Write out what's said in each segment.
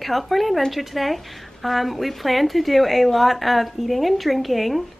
California Adventure today. Um, we plan to do a lot of eating and drinking.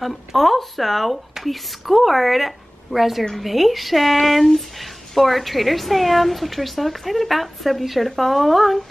Um, also, we scored reservations for Trader Sam's, which we're so excited about, so be sure to follow along.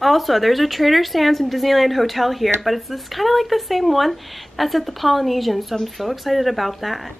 Also, there's a Trader Sam's and Disneyland Hotel here, but it's this kind of like the same one that's at the Polynesian, so I'm so excited about that.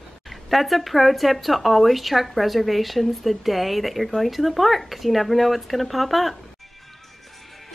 That's a pro tip to always check reservations the day that you're going to the park because you never know what's going to pop up.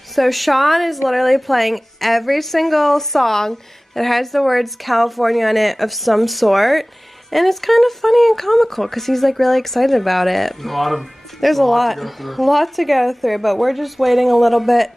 So Sean is literally playing every single song that has the words California on it of some sort. And it's kind of funny and comical because he's like really excited about it. There's a lot of There's a lot, a lot to go through, but we're just waiting a little bit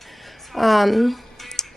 um,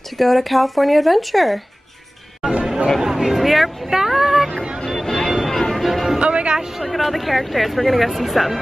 to go to California Adventure. We are back! Oh my gosh, look at all the characters. We're gonna go see some.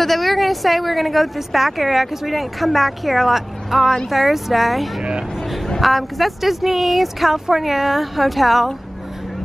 So then we were gonna say we were gonna go to this back area because we didn't come back here a lot on Thursday. Yeah. Um, because that's Disney's California Hotel.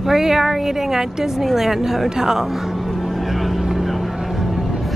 We are eating at Disneyland Hotel.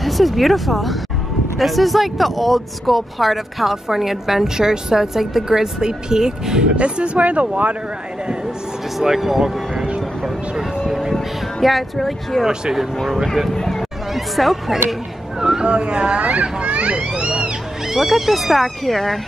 This is beautiful. This is like the old school part of California Adventure, so it's like the Grizzly Peak. This is where the water ride is. Just like all the national parks sort of theming. Yeah, it's really cute. I wish they did more with it. It's so pretty. Oh yeah. Look at this back here.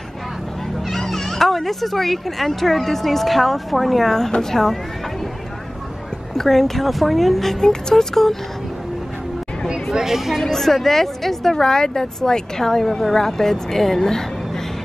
Oh, and this is where you can enter Disney's California Hotel. Grand Californian, I think it's what it's called. So this is the ride that's like Cali River Rapids in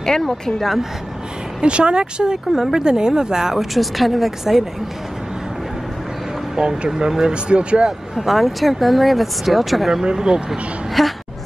Animal Kingdom. And Sean actually like remembered the name of that, which was kind of exciting. Long-term memory of a steel trap. Long-term memory of a steel Short-term trap. memory of a goldfish.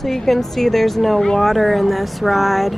So you can see there's no water in this ride.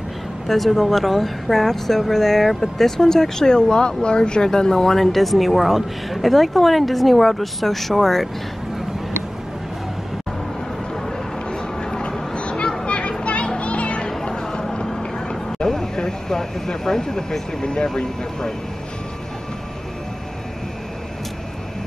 Those are the little rafts over there, but this one's actually a lot larger than the one in Disney World. I feel like the one in Disney World was so short. No, the fish, but if they're French or the fish, they would never eat their French.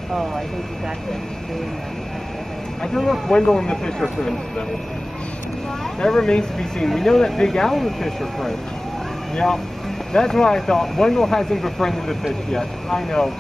Oh, I think you got them doing that. I don't know if Wendell and the fish are French, though. That remains to be seen. We know that Big Al and the fish are French. Yeah, that's what I thought. Wendell hasn't befriended the fish yet. I know.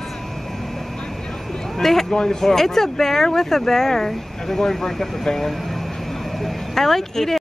They- is going to put It's a bear with a bear. Are they going to break up the band? I like eating.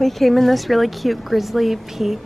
We came in this really cute Grizzly Peak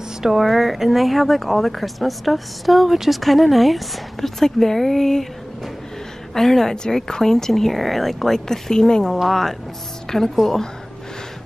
store and they have like all the Christmas stuff still, which is kind of nice. But it's like very, I don't know, it's very quaint in here. I like like the theming a lot. It's kind of cool.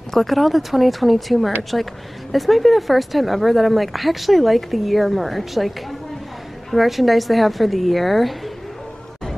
Like, look at all the 2022 merch. Like this might be the first time ever that I'm like, I actually like the year merch. Like the merchandise they have for the year.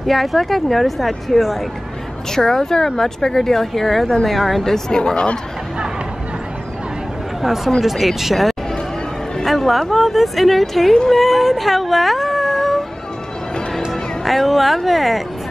Yeah, I feel like I've noticed that too. Like, churros are a much bigger deal here than they are in Disney World. Oh, someone just ate shit. I love all this entertainment. Hello. I love it.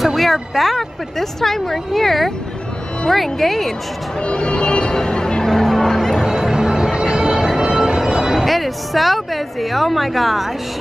So we are back, but this time we're here. We're engaged. It is so busy. Oh my gosh.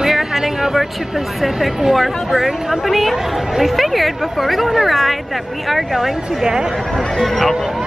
We are heading over to Pacific Wharf Brewing Company. We figured before we go on the ride that we are going to get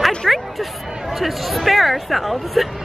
a drink to, to spare ourselves.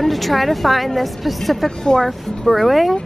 Going to try to find this Pacific Wharf Brewing,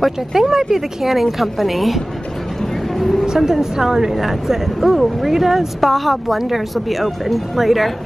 which I think might be the canning company. Something's telling me that's it. Ooh, Rita's Baja Blenders will be open later.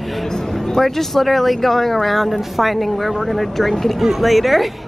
We're just literally going around and finding where we're gonna drink and eat later.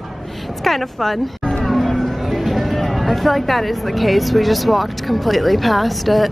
It's kind of fun. I feel like that is the case. We just walked completely past it.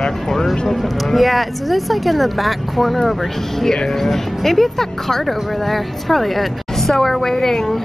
Back corner or something? Yeah, it says it's like in the back corner over here. Yeah. Maybe it's that cart over there. It's probably it. So we're waiting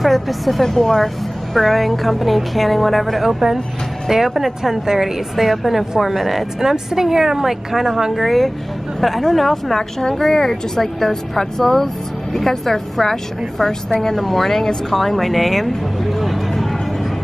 for the Pacific Wharf Brewing Company canning whatever to open. They open at 10:30, so they open in four minutes. And I'm sitting here and I'm like kind of hungry, but I don't know if I'm actually hungry or just like those pretzels because they're fresh and first thing in the morning is calling my name.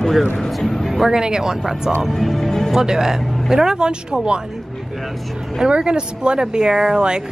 We're gonna. We're gonna get one pretzel. We'll do it. We don't have lunch till one. Yeah, that's true. And we're gonna split a beer, like,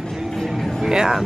yeah.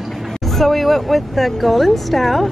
So we went with the Golden Stout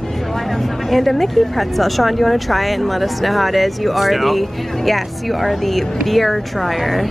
and a Mickey pretzel. Sean, do you want to try it and let us know how it is? You are Stout? the, yes, you are the beer trier.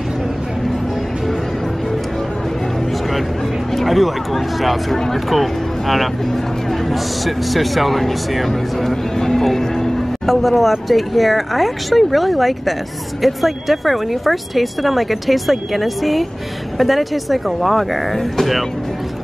It's good. I do like golden stouts. They're, they're cool. I don't know. So, so seldom you see them as a golden. A little update here. I actually really like this. It's like different. When you first taste it, I'm like, it tastes like Guinnessy, but then it tastes like a lager. Yeah.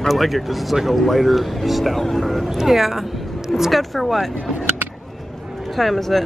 I like it because it's like a lighter stout kind of. Yeah. It's good for what? What time is it?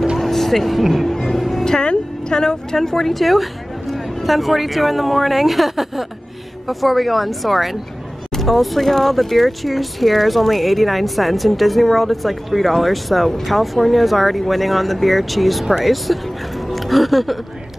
Let's see. 10? 10, oh- 1042? 1042 in the morning. Before we go on Soarin'. Also y'all, the beer cheese here is only 89 cents. In Disney World it's like $3, so California is already winning on the beer cheese price.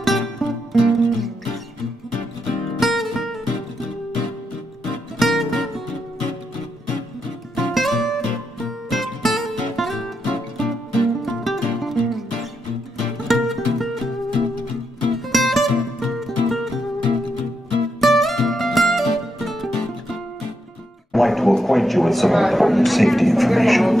I'd like to acquaint you with some important safety information.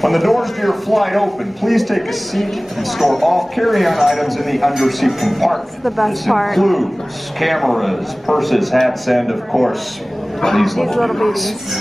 When the doors to your flight open, please take a seat and store all carry-on items in the underseat compartment. the best this part. includes cameras, purses, hats, and of course, these These little, little babies.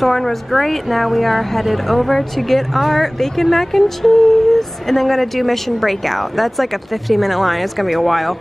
Soarin' was great. Now we are headed over to get our bacon mac and cheese. And then gonna do mission breakout. That's like a 50 minute line. It's gonna be a while.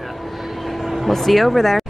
We'll see you over there.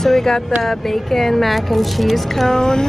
So we got the bacon mac and cheese cone.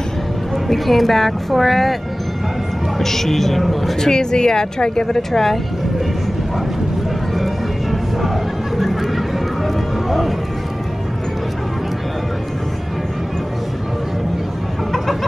We came back for it. It's cheesy. Cheesy, yeah. Try, give it a try.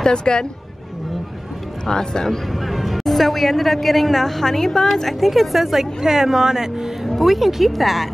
That's good? Mm-hmm. Awesome. So we ended up getting the honey buns. I think it says like Pym on it, but we can keep that.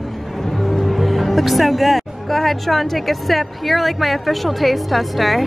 Looks so good. Go ahead, Sean, take a sip. You're like my official taste tester.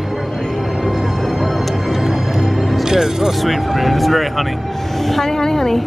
It's good. It's a little sweet for me. It's very honey. Honey, honey, honey.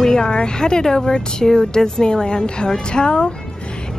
We are headed over to Disneyland Hotel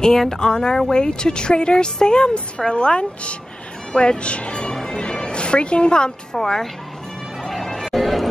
and on our way to Trader Sam's for lunch, which freaking pumped for.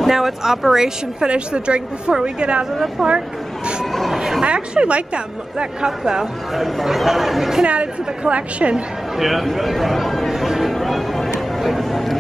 Now it's Operation Finish the Drink before we get out of the park. I actually like that that cup though. Can add it to the collection. Yeah.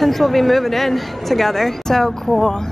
Since we'll be moving in together. So cool.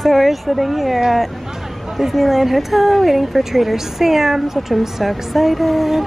So we're sitting here at Disneyland Hotel waiting for Trader Sam's, which I'm so excited.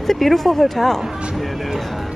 It's a beautiful hotel. Yeah, it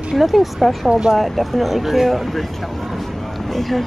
is. Nothing special, but definitely cute. California.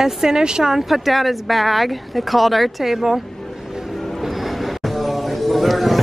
As soon as Sean put down his bag, they called our table.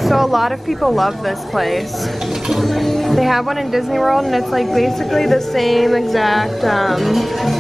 So a lot of people love this place. They have one in Disney World and it's like basically the same exact um,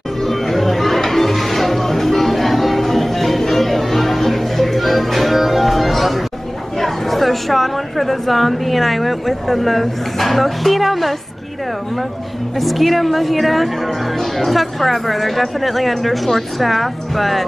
So Sean went for the zombie and I went with the mos mojito mosquito. Mo mosquito mojito. Took forever. They're definitely under short staff, but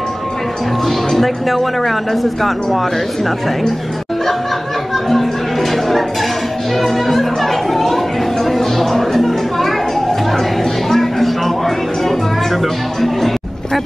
like no one around us has gotten waters, nothing.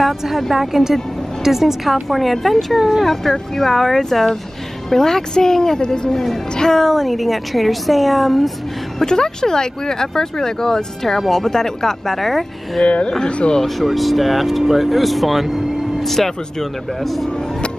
About to head back into Disney's California Adventure after a few hours of relaxing at the Disneyland Hotel and eating at Trader Sam's, which was actually like, we were, at first we were like, oh, this is terrible, but then it got better. Yeah, they were just a little um, short-staffed, but it was fun. Staff was doing their best.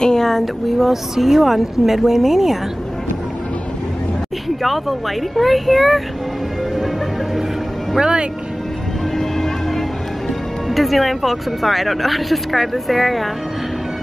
And we will see you on Midway Mania. Y'all, the lighting right here? We're like, Disneyland folks, I'm sorry, I don't know how to describe this area.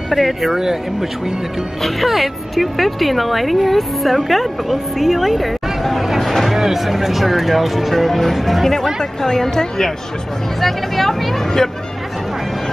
But it's, Area in between the two parks. yeah, it's 250 and the lighting here is so good, but we'll see you later. I cinnamon sugar galaxy trove. You didn't want the caliente? Yes, just one. Is that gonna be all for you? Yep.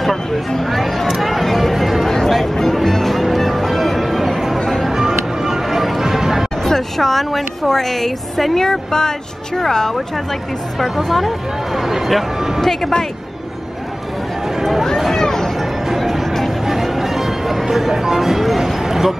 Cart, please. So Sean went for a Senior Budge Churro, which has like these sparkles on it. Yeah. Take a bite. Go.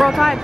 Roll Tide.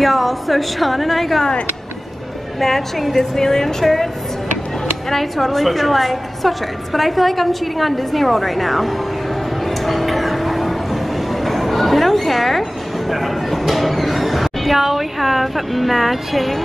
Y'all, so Sean and I got matching Disneyland shirts. And I totally feel Sweatshirts. like sweatshirts, but I feel like I'm cheating on Disney World right now. You don't care? Y'all, we have matching.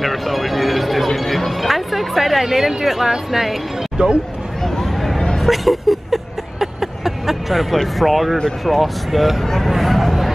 Never thought we'd be this Disney dude. I'm so excited. I made him do it last night. Dope. Trying to play Frogger to cross the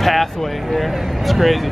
pathway here. It's crazy.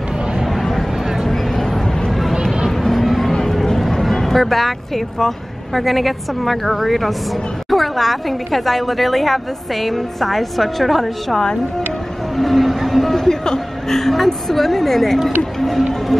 We're back, people. We're gonna get some margaritas. We're laughing because I literally have the same size sweatshirt on as Sean. I'm swimming in it.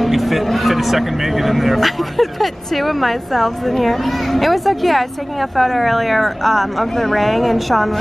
We fit fit a second Megan in there. I could. Put two of myself in here. It was so cute. I was taking a photo earlier um, of the ring and Sean,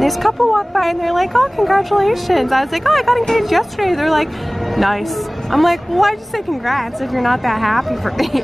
this couple walked by and they're like, oh, congratulations. I was like, oh, I got engaged yesterday. They're like, nice. I'm like, why'd you say congrats if you're not that happy for me?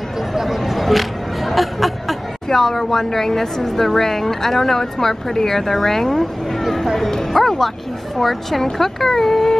If y'all were wondering, this is the ring. I don't know what's more prettier, the ring or Lucky Fortune Cookery.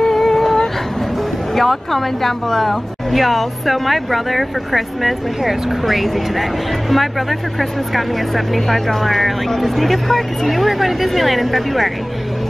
Y'all comment down below. Y'all, so my brother for Christmas, my hair is crazy today. My brother for Christmas got me a $75 like Disney gift card because he knew we were going to Disneyland in February.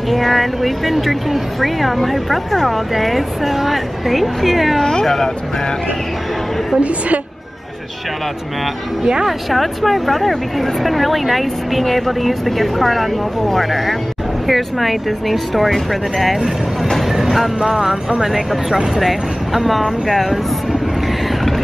And we've been drinking free on my brother all day, so thank you. Shout out to Matt. What did he say? I said shout out to Matt. Yeah, shout out to my brother because it's been really nice being able to use the gift card on mobile order. Here's my Disney story for the day. A mom, oh my makeup's rough today. A mom goes,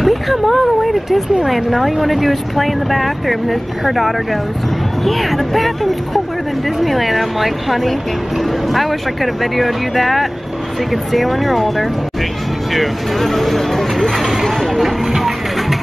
we come all the way to Disneyland and all you want to do is play in the bathroom. And her daughter goes, yeah, the bathroom's cooler than Disneyland. I'm like, honey, I wish I could have videoed you that so you can see it when you're older. Thanks, you too.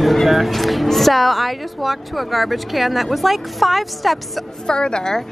So I just walked to a garbage can that was like five steps further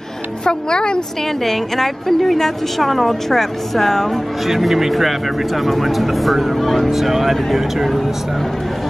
from where I'm standing, and I've been doing that to Sean all trip, so. She didn't give me crap every time I went to the further one, so I had to do it to her this time.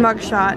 Mugshot.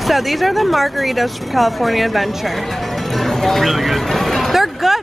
so these are the margaritas from California Adventure. Really. Good,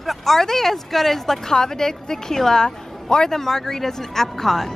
but are they as good as the Cava de Tequila or the margaritas in Epcot?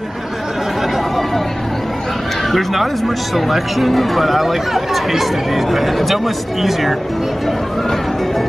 There's not as much selection, but I like the taste of these better. It's almost easier.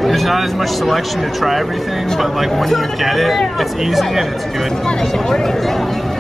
There's not as much selection to try everything, but like when you get it, it's easy and it's good.